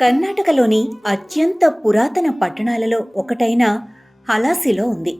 కర్ణాటకలోని అత్యంత పురాతన పట్టణాలలో ఒకటైన హలాసిలో ఉంది.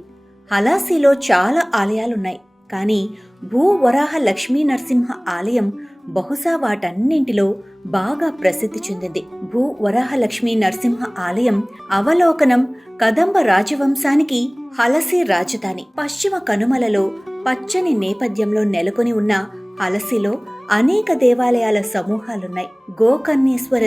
హలాసిలో చాలా ఆలయాలున్నాయి. కానీ భూవరాహ లక్ష్మీ నరసింహ ఆలయం బహుశా వాటన్నింటిలో బాగా ప్రసిద్ధి చెందింది. భూ వరాహ లక్ష్మీ నరసింహ ఆలయం అవలోకనం కదంబ రాజవంశానికి హలసి రాజధాని. పశ్చిమ కనుమలలో పచ్చని నేపథ్యంలో నెలకొని ఉన్న హలసిలో అనేక దేవాలయాల సమూహాలున్నాయి. గోకర్ణేశ్వర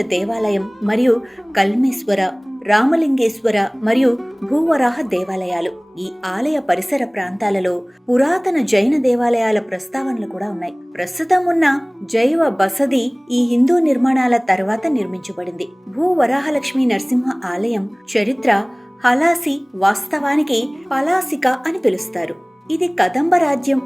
దేవాలయం మరియు కల్మేశ్వర రామలింగేశ్వర మరియు భూవరాహ దేవాలయాలు. ఈ ఆలయ పరిసర ప్రాంతాలలో పురాతన జైన దేవాలయాల ప్రస్తావనలు కూడా ఉన్నాయి. ప్రస్తుతం ఉన్న జైవ బసది ఈ హిందూ నిర్మాణాల తర్వాత నిర్మించబడింది. భూవరాహలక్ష్మి నరసింహ ఆలయం చరిత్ర హలాసి వాస్తవానికి పలాసిక అని పిలుస్తారు. ఇది కదంబ రాజ్యం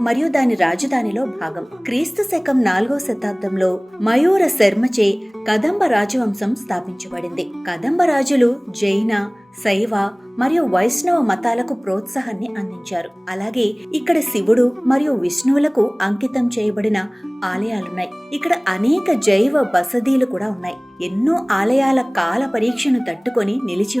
మరియు దాని రాజధానిలో భాగం. క్రీస్తు శకం నాలుగో శతాబ్దంలో మయూర శర్మచే కదంబ రాజవంశం స్థాపించబడింది. కదంబ రాజులు జైన శైవ మరియు వైష్ణవ మతాలకు ప్రోత్సాహాన్ని అందించారు. అలాగే ఇక్కడ శివుడు మరియు విష్ణువులకు అంకితం చేయబడిన ఆలయాలున్నాయి. ఇక్కడ అనేక జైవ బసదీలు కూడా ఉన్నాయి. ఎన్నో ఆలయాల కాల పరీక్షను తట్టుకొని నిలిచి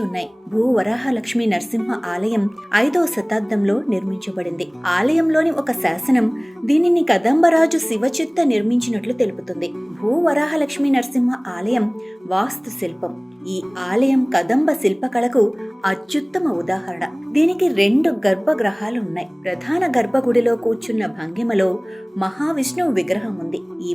ఉన్నాయి. భూ వరాహలక్ష్మి నరసింహ ఆలయం ఐదో శతాబ్దంలో నిర్మించబడింది. ఆలయంలోని ఒక శాసనం దీనిని కదంబరాజు శివచిత్త నిర్మించినట్లు తెలుపుతుంది. భూ వరాహలక్ష్మి నరసింహ ఆలయం వాస్తు శిల్పం. ఈ ఆలయం కదంబ శిల్పకళకు అత్యుత్తమ ఉదాహరణ. దీనికి రెండు గర్భగ్రహాలు ఉన్నాయి. ప్రధాన గర్భగుడిలో కూర్చున్న భంగిమలో మహావిష్ణువు విగ్రహం ఉంది. ఈ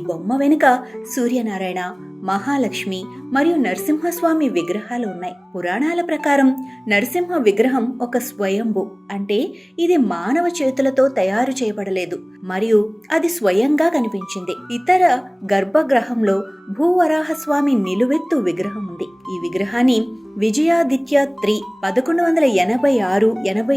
బొమ్మ వెనుక సూర్యనారాయణ మహాలక్ష్మి మరియు నరసింహస్వామి విగ్రహాలు ఉన్నాయి. పురాణాల ప్రకారం నరసింహ విగ్రహం ఒక స్వయంభు. అంటే ఇది మానవ చేతులతో తయారు చేయబడలేదు. మరియు అది స్వయంగా కనిపించింది. ఇతర గర్భగ్రహంలో భూవరాహస్వామి నిలువెత్తు విగ్రహం ఉంది. ఈ విగ్రహాన్ని విజయాదిత్య త్రి పదకొండు వందల ఎనభై ఆరు ఎనభై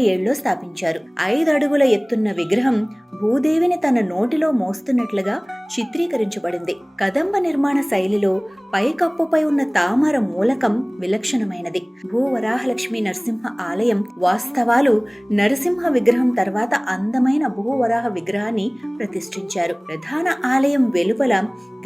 ఏడులో స్థాపించారు. ఐదు అడుగుల ఎత్తున్న విగ్రహం భూదేవిని తన నోటిలో మోస్తున్నట్లుగా చిత్రీకరించబడింది. కదంబ నిర్మాణ శైలిలో పైకప్పుపై ఉన్న తామర మూలకం విలక్షణమైనది. భూవరాహలక్ష్మి నరసింహ ఆలయం వాస్తవాలు నరసింహ విగ్రహం తర్వాత అందమైన భూవరాహ విగ్రహాన్ని ప్రతిష్ఠించారు. ప్రధాన ఆలయం వెలుపల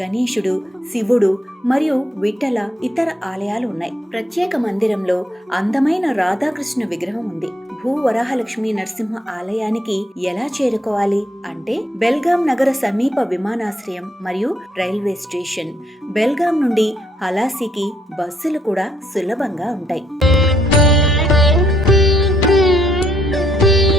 గణేశుడు శివుడు మరియు విఠల ఇతర ఆలయాలు ఉన్నాయి. ప్రత్యేక మందిరంలో అందమైన రాధాకృష్ణ విగ్రహం ఉంది. భూ వరాహలక్ష్మి నరసింహ ఆలయానికి ఎలా చేరుకోవాలి అంటే బెల్గాం నగర సమీప విమానాశ్రయం మరియు రైల్వే స్టేషన్. బెల్గాం నుండి హలాసికి బస్సులు కూడా సులభంగా ఉంటాయి.